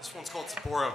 This one's called Sapporo.